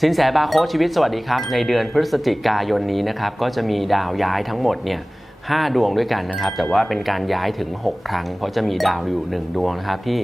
สินแสบาโคชชีวิตสวัสดีครับ ในเดือนพฤศจิกายนนี้นะครับก็จะมีดาวย้ายทั้งหมดเนี่ยห้าดวงด้วยกันนะครับ แต่ว่าเป็นการย้ายถึง 6 ครั้ง เพราะจะมีดาวอยู่ 1 ดวงนะครับ ที่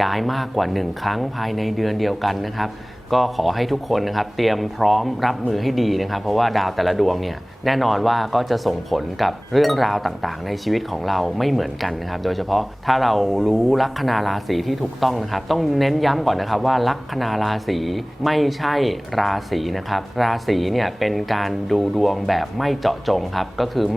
ย้ายมากกว่า 1 ครั้งภายในเดือนเดียวกันนะครับ ก็ขอให้ทุกคนนะครับ เตรียมพร้อมรับมือให้ดีนะครับ เพราะว่าดาวแต่ละดวงเนี่ย แน่นอนว่าก็จะส่งผลกับเรื่องราวต่างๆ ในชีวิตของเราไม่เหมือนกันนะครับ โดยเฉพาะถ้าเรารู้ลัคนาราศีที่ถูกต้องนะครับ ต้องเน้นย้ำก่อนนะครับว่าลัคนาราศีไม่ใช่ราศีนะครับ ราศีเนี่ยเป็นการดูดวงแบบไม่เจาะจงครับ ก็คือไ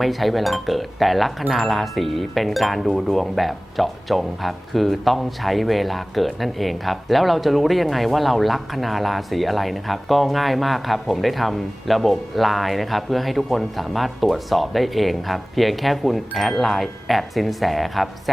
ม่ใช้เวลาเกิด แต่ลัคนาราศีเป็นการดูดวงแบบเจาะจงครับ คือต้องใช้เวลาเกิดนั่นเองครับ แล้วเราจะรู้ได้ยังไงว่าเราลัคนาราศีอะไรนะครับ ก็ง่ายมากครับ ผมได้ทำระบบ Line นะครับเพื่อให้ทุกคนสามารถตรวจสอบได้เองครับ เพียงแค่คุณแอดไลน์แอดสินแสครับ Z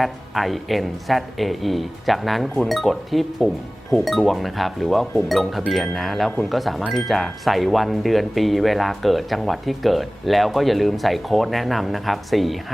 I N Z A E จากนั้นคุณกดที่ปุ่มผูกดวงนะครับ หรือว่าปุ่มลงทะเบียนนะ แล้วคุณก็สามารถที่จะใส่วันเดือนปีเวลาเกิดจังหวัดที่เกิด แล้วก็อย่าลืมใส่โค้ดแนะนำนะครับ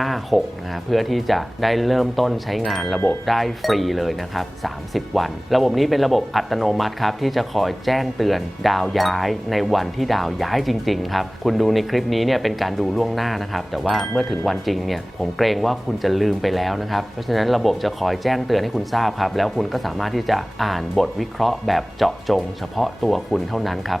456 นะเพื่อที่จะได้เริ่มต้นใช้งานระบบได้ฟรีเลยนะครับ 30 วัน ระบบนี้เป็นระบบอัตโนมัติครับ ที่จะคอยแจ้งเตือนดาวย้ายในวันที่ดาวย้ายจริง ๆ ครับ คุณดูในคลิปนี้เนี่ยเป็นการดูล่วงหน้านะครับ แต่ว่าเมื่อถึงวันจริงเนี่ยผมเกรงว่าคุณจะลืมไปแล้วนะครับเพราะฉะนั้นระบบจะคอยแจ้งเตือนให้คุณทราบครับ แล้วคุณก็สามารถที่จะอ่านบทวิเคราะห์แบบเจาะจง เฉพาะตัวคุณเท่านั้นครับ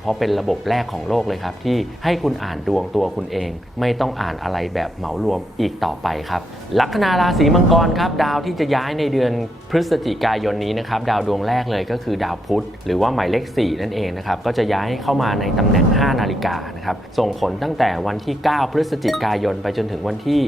เพราะเป็นระบบแรกของโลกเลยครับ ที่ให้คุณอ่านดวงตัวคุณเอง ไม่ต้องอ่านอะไรแบบเหมารวมอีกต่อไปครับ ลัคนาราศีมังกรครับ ดาวที่จะย้ายในเดือนพฤศจิกายนนี้นะครับ ดาวดวงแรกเลยก็คือดาวพุธ หรือว่าหมายเลข 4 นั่นเองนะครับ ก็จะย้ายเข้ามาในตำแหน่ง 5 นาฬิกานะครับ ส่งผลตั้งแต่วันที่ 9 พฤศจิกายนไปจนถึงวันที่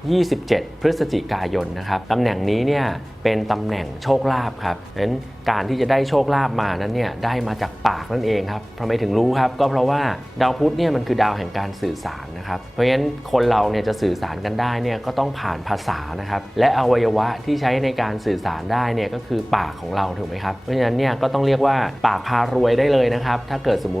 27 พฤศจิกายนนะครับตำแหน่งนี้เนี่ยเป็นตำแหน่งโชคลาภครับดังนั้นการที่จะได้โชคลาภมานั้นเนี่ยได้มาจากปากนั่นเองครับทำไมถึงรู้ครับ ก็เพราะว่าดาวพุธเนี่ยมันคือดาวแห่งการสื่อสารนะครับ เพราะฉะนั้นคนเราเนี่ยจะสื่อสารกันได้เนี่ยก็ต้องผ่านภาษานะครับ และอวัยวะที่ใช้ในการสื่อสารได้เนี่ยก็คือปากของเราถูกไหมครับ เพราะฉะนั้นเนี่ยก็ต้องเรียกว่าปากพารวยได้เลยนะครับ ถ้าเกิดสมมุ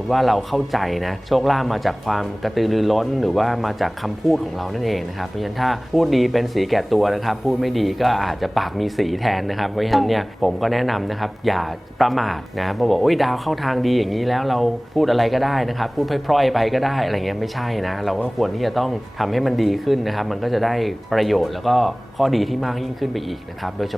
ติว่าเราเข้าใจนะโชคลาภมาจากความกระตือรือร้น หรือว่ามาจากคำพูดของเรานั่นเองนะครับ เพราะฉะนั้นถ้าพูดดีเป็นสีแก่ตัวนะครับ พูดไม่ดีก็อาจจะปากมีสีแทนนะครับ เพราะฉะนั้นเนี่ยผมก็แนะนำนะครับ อย่าประมาทนะพอบอกโอ้ยดาวเข้าทางดีอย่างนี้แล้วเราพูดอะไรก็ได้นะครับ พูดพร่อยๆไปก็ได้อะไรเงี้ยไม่ใช่นะ เราก็ควรที่จะต้องทำให้มันดีขึ้นนะครับ มันก็จะได้ประโยชน์แล้วก็ข้อดีที่มากยิ่งขึ้นไปอีกนะครับ โดยเฉ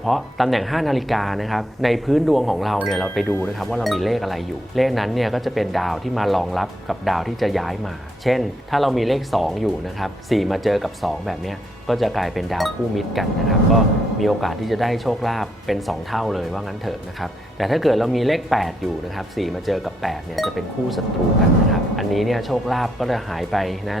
พาะตำแหน่ง 5 นาฬิกานะครับ ในพื้นดวงของเราเนี่ยเราไปดูนะครับว่าเรามีเลขอะไรอยู่ เลขนั้นเนี่ยก็จะเป็นดาวที่มารองรับกับดาวที่จะย้ายมา เช่น ถ้าเรามีเลข 2 อยู่นะครับ4มาเจอกับ 2 แบบเนี้ยก็จะกลายเป็นดาวคู่มิตรกันนะครับ ก็มีโอกาสที่จะได้โชคลาภเป็น 2 เท่าเลยว่างั้นเถอะนะครับ แต่ถ้าเกิดเรามีเลข 8 อยู่นะครับ4มาเจอกับ8เนี่ยจะเป็นคู่ศัตรูกันนะครับ อันนี้เนี่ยโชคลาภก็จะหายไปนะ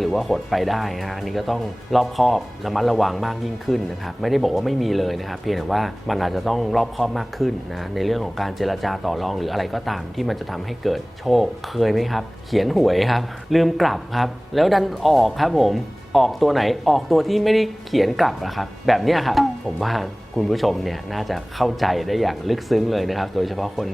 หรือว่าหดไปได้นะอันนี้ก็ต้องรอบคอบระมัดระวังมากยิ่งขึ้นนะครับไม่ได้บอกว่าไม่มีเลยนะครับ เพียงแต่ว่ามันอาจจะต้องรอบคอบมากขึ้นนะในเรื่องของการเจรจาต่อรองหรืออะไรก็ตามที่มันจะทำให้เกิดโชคเคยไหมครับ เขียนหวยครับ ลืมกลับครับ แล้วดันออกครับผม ออกตัวไหนออกตัวที่ไม่ได้เขียนกลับนะครับ แบบนี้ครับผมว่าคุณผู้ชมเนี่ยน่าจะเข้าใจได้อย่างลึกซึ้งเลยนะครับ โดยเฉพาะคน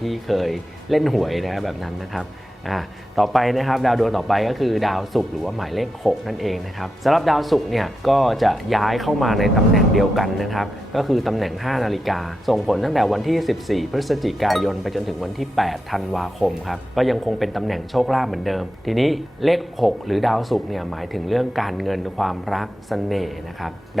ที่เคยเล่นหวยนะครับแบบนั้นนะครับ อ่าต่อไปนะครับดาวดวงต่อไปก็คือดาวศุกร์หรือว่าหมายเลข 6 นั่นเองนะครับสำหรับดาวศุกร์เนี่ยก็จะย้ายเข้ามาในตำแหน่งเดียวกันนะครับก็คือตำแหน่ง 5 นาฬิกา ส่งผลตั้งแต่วันที่ 14 พฤศจิกายน ไปจนถึงวันที่ 8 ธันวาคมครับก็ยังคงเป็นตำแหน่งโชคลาภเหมือนเดิม ทีนี้เลข 6 หรือดาวศุกร์เนี่ยหมายถึงเรื่องการเงินความรักเสน่ห์นะครับแป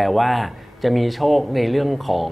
ลว่าจะมีโชคในเรื่องของ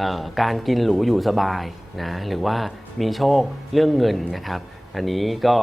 อการกินหรูอยู่สบายนะหรือว่ามีโชคเรื่องเงินนะครับ อันนี้ก็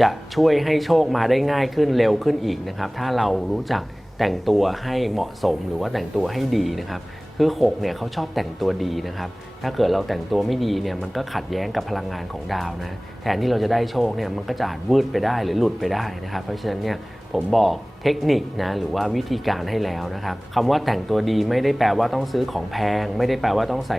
จะช่วยให้โชคมาได้ง่ายขึ้นเร็วขึ้นอีกนะครับ ถ้าเรารู้จักแต่งตัวให้เหมาะสมหรือว่าแต่งตัวให้ดีนะครับ คือ6เนี่ยเขาชอบแต่งตัวดีนะครับ ถ้าเกิดเราแต่งตัวไม่ดีเนี่ยมันก็ขัดแย้งกับพลังงานของดาวนะแทนที่เราจะได้โชคเนี่ยมันก็จะอาจวืดไปได้หรือหลุดไปได้นะครับ เพราะฉะนั้นเนี่ยผมบอกเทคนิคนะหรือว่าวิธีการให้แล้วนะครับคำว่าแต่งตัวดีไม่ได้แปลว่าต้องซื้อของแพง ไม่ได้แปลว่าต้องใส่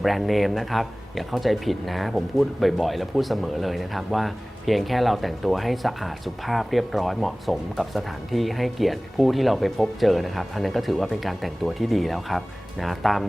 แบรนด์เนมนะครับอย่าเข้าใจผิดนะ ผมพูดบ่อยๆ และพูดเสมอเลยนะครับว่า พียงแค่เราแต่งตัวให้สะอาดสุภาพเรียบร้อยเหมาะสมกับสถานที่ให้เกียรติผู้ที่เราไปพบเจอนะครับอันนั้นก็ถือว่าเป็นการแต่งตัวที่ดีแล้วครับนะตาม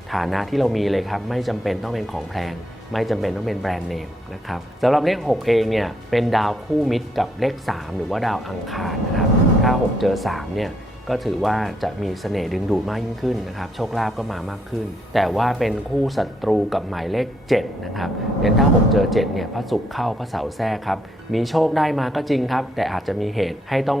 ฐานะที่เรามีเลยครับไม่จำเป็นต้องเป็นของแพงไม่จำเป็นต้องเป็นแบรนด์เนมนะครับสำหรับเลข 6 เองเนี่ยเป็นดาวคู่มิตรกับเลข 3 หรือว่าดาวอังคารนะครับถ้า 6 เจอ 3 เนี่ย ก็ถือว่าจะมีเสน่ห์ดึงดูดมากยิ่งขึ้นนะครับ โชคลาภก็มามากขึ้น แต่ว่าเป็นคู่ศัตรูกับหมายเลข 7 นะครับเด่นถ้า6เจอ7เนี่ยพระศุกร์เข้าพระเสาร์แทรกครับ มีโชคได้มาก็จริงครับ แต่อาจจะมีเหตุให้ต้อง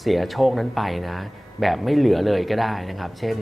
เสียโชคนั้นไปนะ แบบไม่เหลือเลยก็ได้นะครับ เช่น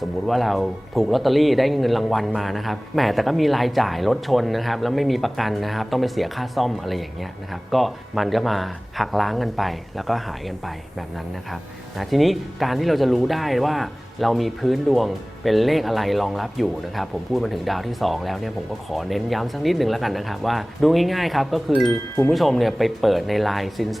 สมมุติว่าเราถูกลอตเตอรี่ได้เงินรางวัลมานะครับแหมแต่ก็มีรายจ่ายรถชนนะครับ แล้วไม่มีประกันนะครับ ต้องไปเสียค่าซ่อมอะไรอย่างเงี้ยนะครับ ก็มันก็มาหักล้างกันไป แล้วก็หายกันไปแบบนั้นนะครับ นะทีนี้การที่เราจะรู้ได้ว่าเรามีพื้นดวงเป็นเลขอะไรรองรับอยู่นะครับผมพูดมาถึงดาวที่ 2 แล้วเนี่ยผมก็ขอเน้นย้ำสักนิดหนึ่งแล้วกันนะครับว่าดูง่ายๆครับก็คือคุณผู้ชมเนี่ยไปเปิดในไลน์สินแส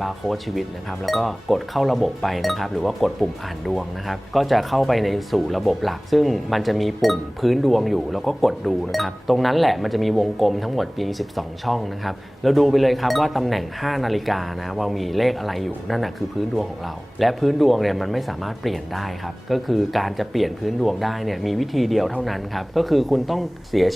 บาร์โค้ดชีวิตนะครับแล้วก็กดเข้าระบบไปนะครับหรือว่ากดปุ่มอ่านดวงนะครับก็จะเข้าไปในสู่ระบบหลัก ซึ่งมันจะมีปุ่มพื้นดวงอยู่ แล้วก็กดดูนะครับตรงนั้นแหละมันจะมีวงกลมทั้งหมดมี 12 ช่องนะครับแล้วดูไปเลยครับว่าตำแหน่ง 5 นาฬิกานะว่ามีเลขอะไรอยู่นั่นนะคือพื้นดวงของเรา และพื้นดวงวงเนี่ยมันไม่สามารถเปลี่ยนได้ครับ ก็คือการจะเปลี่ยนพื้นดวงได้เนี่ยมีวิธีเดียวเท่านั้นครับ ก็คือคุณต้องเสีย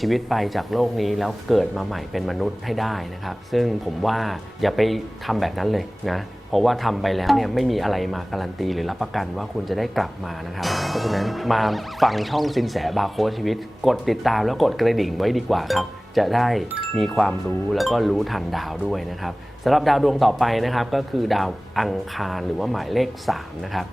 ชีวิตไปจากโลกนี้แล้วเกิดมาใหม่เป็นมนุษย์ให้ได้นะครับ ซึ่งผมว่าอย่าไปทำแบบนั้นเลยนะเพราะว่าทำไปแล้วเนี่ยไม่มีอะไรมาการันตีหรือรับประกันว่าคุณจะได้กลับมานะครับ เพราะฉะนั้นมาฟังช่องสินแสบาร์โค้ดชีวิต กดติดตามแล้วกดกระดิ่งไว้ดีกว่าครับ จะได้มีความรู้แล้วก็รู้ทันดาวด้วยนะครับ สำหรับดาวดวงต่อไปนะครับก็คือดาวอังคารหรือว่าหมายเลข3นะครับ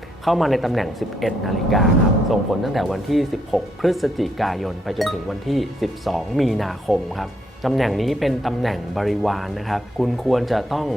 เข้ามาในตำแหน่ง 11 นาฬิกาครับส่งผลตั้งแต่วันที่ 16 พฤศจิกายน ไปจนถึงวันที่ 12 มีนาคมครับตำแหน่งนี้เป็นตำแหน่งบริวารนะครับ คุณควรจะต้อง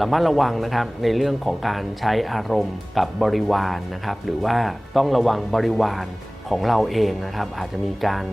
ระมัดระวังนะครับในเรื่องของการใช้อารมณ์กับบริวารนะครับหรือว่าต้องระวังบริวาร ของเราเองนะครับอาจจะมีการ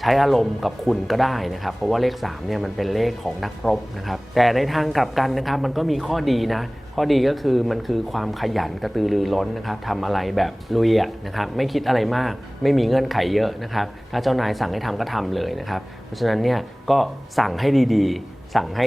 ใช้อารมณ์กับคุณก็ได้นะครับ เพราะว่าเลข3เนี่ยมันเป็นเลขของนักรบนะครับ แต่ในทางกลับกันนะครับ มันก็มีข้อดีนะข้อดีก็คือมันคือความขยันกระตือรือร้นนะครับทำอะไรแบบลุยอะนะครับไม่คิดอะไรมาก ไม่มีเงื่อนไขเยอะนะครับ ถ้าเจ้านายสั่งให้ทำก็ทำเลยนะครับ เพราะฉะนั้นเนี่ยก็สั่งให้ดีๆ สั่งให้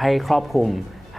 ให้ครอบคลุม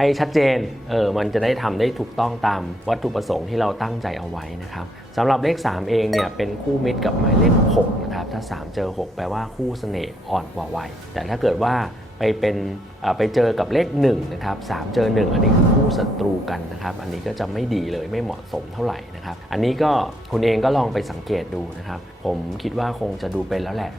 ให้ชัดเจน เออ มันจะได้ทำได้ถูกต้องตามวัตถุประสงค์ที่เราตั้งใจเอาไว้นะครับสำหรับเลข 3 เองเนี่ยเป็นคู่มิตรกับหมายเลข6นะครับ ถ้า 3 เจอ 6 แปลว่าคู่เสน่ห์อ่อนกว่าวัย แต่ถ้าเกิดว่าไปเป็นอ่อไปเจอกับเลข1นะครับ3เจอ 1 อันนี้คือคู่ศัตรูกันนะครับ อันนี้ก็จะไม่ดีเลยไม่เหมาะสมเท่าไหร่นะครับ อันนี้ก็คุณเองก็ลองไปสังเกตดูนะครับ ผมคิดว่าคงจะดูเป็นแล้วแหละ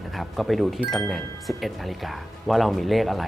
นะครับ ก็ไปดูที่ตำแหน่ง 11นาฬิกาว่าเรามีเลขอะไร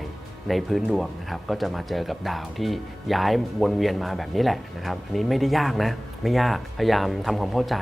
ในพื้นดวงนะครับก็จะมาเจอกับดาวที่ย้ายวนเวียนมาแบบนี้แหละนะครับอันนี้ไม่ได้ยากนะ ไม่ยากพยายามทำความเข้าใจ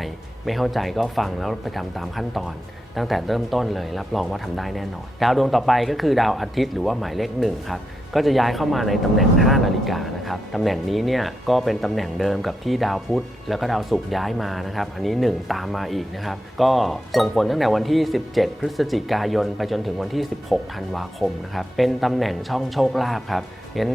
ไม่เข้าใจก็ฟังแล้วประจำตามขั้นตอน ตั้งแต่เริ่มต้นเลยรับรองว่าทำได้แน่นอน ดาวดวงต่อไปก็คือดาวอาทิตย์หรือว่าหมายเลขหนึ่งครับ ก็จะย้ายเข้ามาในตำแหน่ง 5 นาฬิกานะครับตำแหน่งนี้เนี่ยก็เป็นตำแหน่งเดิมกับที่ดาวพุธแล้วก็ดาวศุกร์ย้ายมานะครับ อันนี้ 1 ตามมาอีกนะครับ ก็ส่งผลตั้งแต่วันที่ 17 พฤศจิกายน ไปจนถึงวันที่ 16 ธันวาคมนะครับ เป็นตำแหน่งช่องโชคลาภครับงั้น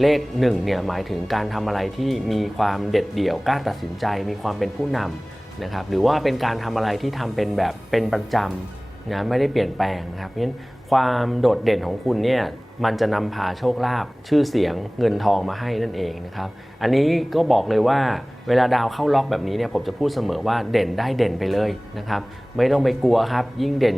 เลข1เนี่ยหมายถึงการทำอะไรที่มีความเด็ดเดี่ยวกล้าตัดสินใจ มีความเป็นผู้นำนะครับ หรือว่าเป็นการทำอะไรที่ทำเป็นแบบเป็นประจำนะไม่ได้เปลี่ยนแปลงนะครับงั้นความโดดเด่นของคุณเนี่ย มันจะนำพาโชคลาภชื่อเสียงเงินทองมาให้นั่นเองนะครับอันนี้ก็บอกเลยว่าเวลาดาวเข้าล็อกแบบนี้เนี่ยผมจะพูดเสมอว่าเด่นได้เด่นไปเลยนะครับไม่ต้องไปกลัวครับ ยิ่งเด่น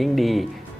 ยิ่งดี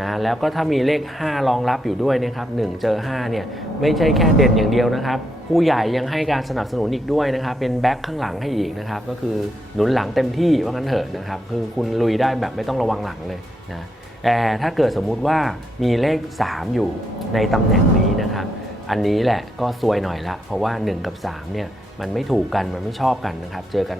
นะแล้วก็ถ้ามีเลข 5 รองรับอยู่ด้วยนะครับ1เจอ5เนี่ยไม่ใช่แค่เด่นอย่างเดียวนะครับ ผู้ใหญ่ยังให้การสนับสนุนอีกด้วยนะครับ เป็นแบ็คข้างหลังให้อีกนะครับก็คือหนุนหลังเต็มที่ว่างั้นเถอะนะครับคือคุณลุยได้แบบไม่ต้องระวังหลังเลยนะ แต่ถ้าเกิดสมมุติว่ามีเลข 3 อยู่ในตำแหน่งนี้นะครับ อันนี้แหละก็ซวยหน่อยละ เพราะว่า 1 กับ3เนี่ยมันไม่ถูกกันมันไม่ชอบกันนะครับ เจอกัน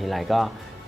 ทีไรก็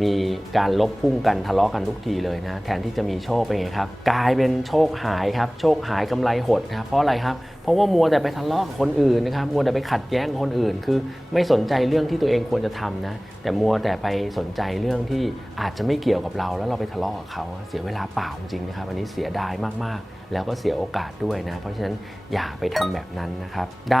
มีการลบพุ่งกันทะเลาะกันทุกทีเลยนะ แทนที่จะมีโชคเป็นไงครับ กลายเป็นโชคหายครับ โชคหายกำไรหดนะครับเพราะอะไรครับ เพราะว่ามัวแต่ไปทะเลาะกับคนอื่นนะครับ มัวแต่ไปขัดแย้งคนอื่น คือไม่สนใจเรื่องที่ตัวเองควรจะทำนะ แต่มัวแต่ไปสนใจเรื่องที่อาจจะไม่เกี่ยวกับเรา แล้วเราไปทะเลาะกับเขาเสียเวลาเปล่าจริงนะครับ อันนี้เสียดายมากๆ แล้วก็เสียโอกาสด้วยนะ เพราะฉะนั้นอย่าไปทำแบบนั้นนะครับ ดา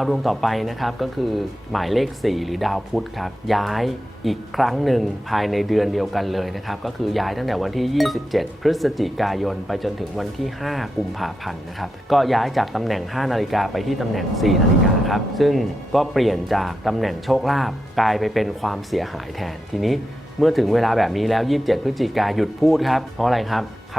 วดวงต่อไปนะครับก็คือหมายเลข 4 หรือดาวพุธครับ ย้ายอีกครั้งหนึ่งภายในเดือนเดียวกันเลยนะครับ ก็คือย้ายตั้งแต่วันที่ 27 พฤศจิกายน ไปจนถึงวันที่ 5 กุมภาพันธ์นะครับ ก็ย้ายจากตำแหน่ง 5 นาฬิกาไปที่ตำแหน่ง 4 นาฬิกาครับ ซึ่งก็เปลี่ยนจากตำแหน่งโชคลาภกลายไปเป็นความเสียหายแทนทีนี้เมื่อถึงเวลาแบบนี้แล้ว 27 พฤศจิกาหยุดพูดครับ เพราะอะไรครับ ค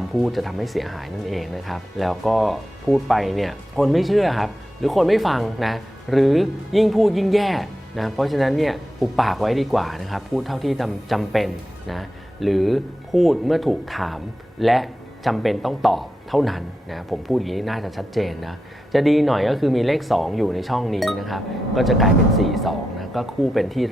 ำพูดจะทำให้เสียหายนั่นเองนะครับ แล้วก็พูดไปเนี่ยคนไม่เชื่อครับ หรือคนไม่ฟังนะ หรือยิ่งพูดยิ่งแย่นะ เพราะฉะนั้นเนี่ยปุบปากไว้ดีกว่านะครับ พูดเท่าที่จำจำเป็นนะ หรือพูดเมื่อถูกถามและจำเป็นต้องตอบเท่านั้นนะผมพูดอย่างนี้น่าจะชัดเจนนะ จะดีหน่อยก็คือมีเลข 2 อยู่ในช่องนี้นะครับ ก็จะกลายเป็น 4 2นะ ก็คู่เป็นที่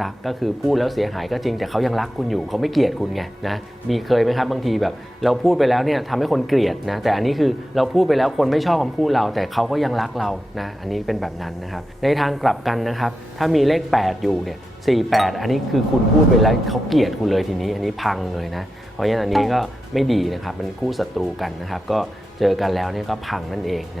รักก็คือพูดแล้วเสียหายก็จริงแต่เขายังรักคุณอยู่เขาไม่เกลียดคุณไงนะมีเคยไหมครับบางทีแบบ เราพูดไปแล้วเนี่ยทำให้คนเกลียดนะแต่อันนี้คือเราพูดไปแล้วคนไม่ชอบคำพูดเรา แต่เขาก็ยังรักเรานะอันนี้เป็นแบบนั้นนะครับในทางกลับกันนะครับถ้ามีเลข 8 อยู่เนี่ย48 อันนี้คือคุณพูดไปแล้วเขาเกลียดคุณเลยทีนี้ อันนี้พังเลยนะ เพราะฉะนั้นอันนี้ก็ไม่ดีนะครับเป็นคู่ศัตรูกันนะครับก็ เจอกันแล้วเนี่ยก็พังนั่นเองน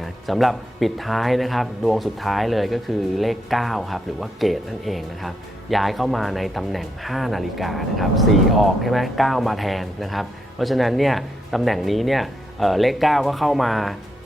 ะสำหรับปิดท้ายนะครับดวงสุดท้ายเลยก็คือเลข 9 ครับ หรือว่าเกตนั่นเองนะครับย้ายเข้ามาในตำแหน่ง 5 นาฬิกานะครับ4ออกใช่ไหม9มาแทนนะครับเพราะฉะนั้นเนี่ยตำแหน่งนี้เนี่ยเเลข 9 ก็เข้ามา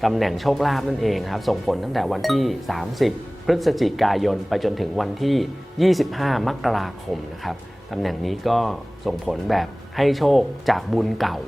ตำแหน่งโชคลาภนั่นเองครับส่งผลตั้งแต่วันที่ 30 พฤศจิกายนไปจนถึงวันที่ 25 มกราคมนะครับตำแหน่งนี้ก็ส่งผลแบบให้โชคจากบุญเก่า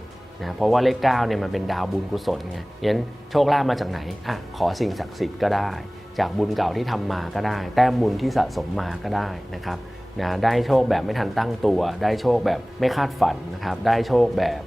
นะเพราะว่าเลข9เนี่ยมันเป็นดาวบุญกุศลไงยันโชคลาภมาจากไหนอะขอสิ่งศักดิ์สิทธิ์ก็ได้ จากบุญเก่าที่ทำมาก็ได้ แต้มบุญที่สะสมมาก็ได้นะครับนะได้โชคแบบไม่ทันตั้งตัว ได้โชคแบบไม่คาดฝันนะครับได้โชคแบบ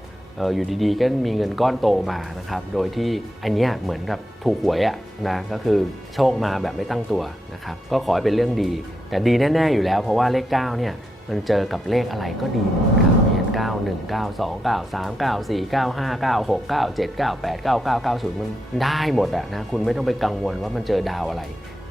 อยู่ดีๆ ก็มีเงินก้อนโตมานะครับ โดยที่อันเนี้ยเหมือนกับถูกหวยอะนะก็คือโชคมาแบบไม่ตั้งตัวนะครับ ก็ขอให้เป็นเรื่องดี แต่ดีแน่ ๆ อยู่แล้ว เพราะว่าเลข 9 เนี่ยมันเจอกับเลขอะไรก็ดีหมดครับ เน9 1 9 2 9 3 9 4 9 5 9 6 9 7 9 8 9 9 9 0 มันได้หมดอะนะคุณไม่ต้องไปกังวลว่ามันเจอดาวอะไร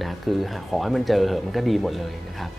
นะคือขอให้มันเจอเหอะมันก็ดีหมดเลยนะครับ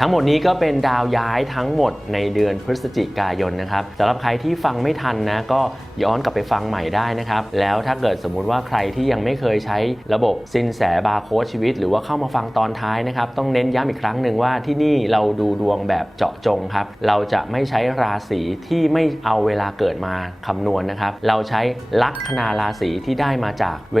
ทั้งหมดนี้ก็เป็นดาวย้ายทั้งหมดในเดือนพฤศจิกายนนะครับสำหรับใครที่ฟังไม่ทันนะก็ย้อนกลับไปฟังใหม่ได้นะครับแล้วถ้าเกิดสมมุติว่าใครที่ยังไม่เคยใช้ระบบสินแสบาร์โค้ดชีวิต หรือว่าเข้ามาฟังตอนท้ายนะครับต้องเน้นย้ำอีกครั้งหนึ่งว่าที่นี่เราดูดวงแบบเจาะจงครับเราจะไม่ใช้ราศีที่ไม่เอาเวลาเกิดมาคำนวณนะครับเราใช้ลัคนาราศีที่ได้มาจากเว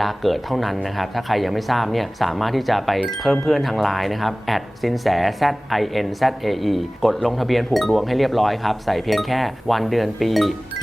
ลาเกิดเท่านั้นนะครับถ้าใครยังไม่ทราบเนี่ยสามารถที่จะไปเพิ่มเพื่อนทางไลน์นะครับแอดสินแส z i n z a e กดลงทะเบียนผูกดวงให้เรียบร้อยครับ ใส่เพียงแค่วันเดือนปี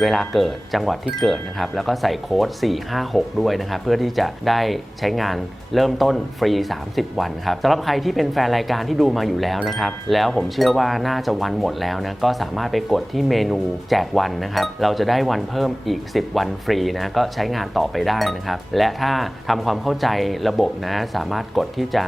เวลาเกิดจังหวัดที่เกิดนะครับ แล้วก็ใส่โค้ด 456 ด้วยนะครับ เพื่อที่จะได้ใช้งานเริ่มต้นฟรี 30 วันครับสำหรับใครที่เป็นแฟนรายการที่ดูมาอยู่แล้วนะครับ แล้วผมเชื่อว่าน่าจะวันหมดแล้วนะ ก็สามารถไปกดที่เมนูแจกวันนะครับ เราจะได้วันเพิ่มอีก 10 วันฟรีนะ ก็ใช้งานต่อไปได้นะครับ และถ้าทำความเข้าใจระบบนะ สามารถกดที่จะ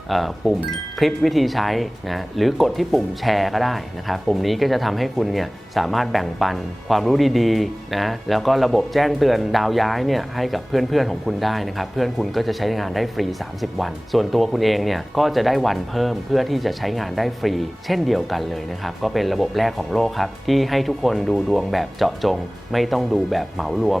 ปุ่มคลิปวิธีใช้นะ หรือกดที่ปุ่มแชร์ก็ได้นะครับปุ่มนี้ก็จะทำให้คุณเนี่ยสามารถแบ่งปันความรู้ดีๆนะแล้วก็ระบบแจ้งเตือนดาวย้ายเนี่ยให้กับเพื่อนๆของคุณได้นะครับเพื่อนคุณก็จะใช้งานได้ฟรี 30 วัน ส่วนตัวคุณเองเนี่ยก็จะได้วันเพิ่มเพื่อที่จะใช้งานได้ฟรี เช่นเดียวกันเลยนะครับก็เป็นระบบแรกของโลกครับที่ให้ทุกคนดูดวงแบบเจาะจง ไม่ต้องดูแบบเหมารวม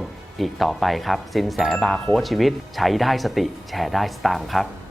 อีกต่อไปครับ สินแสบาร์โค้ดชีวิต ใช้ได้สติแชร์ได้สตางค์ครับ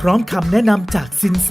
พร้อมคำแนะนำจากสินแส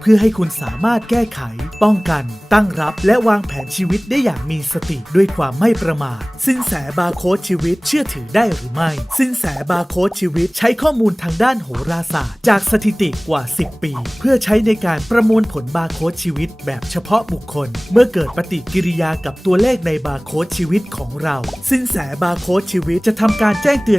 เพื่อให้คุณสามารถแก้ไข ป้องกัน ตั้งรับ และวางแผนชีวิตได้อย่างมีสติด้วยความไม่ประมาทสินแสบาร์โค้ดชีวิตเชื่อถือได้หรือไม่ สินแสบาร์โค้ดชีวิตใช้ข้อมูลทางด้านโหราศาสตร์ จากสถิติกว่า 10 ปี เพื่อใช้ในการประมวลผลบาร์โค้ดชีวิต แบบเฉพาะบุคคล เมื่อเกิดปฏิกิริยากับตัวเลขในบาร์โค้ดชีวิตของเรา สินแสบาร์โค้ดชีวิตจะทำการแจ้งเตือ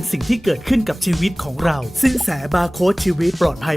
นสิ่งที่เกิดขึ้นกับชีวิตของเรา สินแสบาร์โค้ดชีวิตปลอดภัย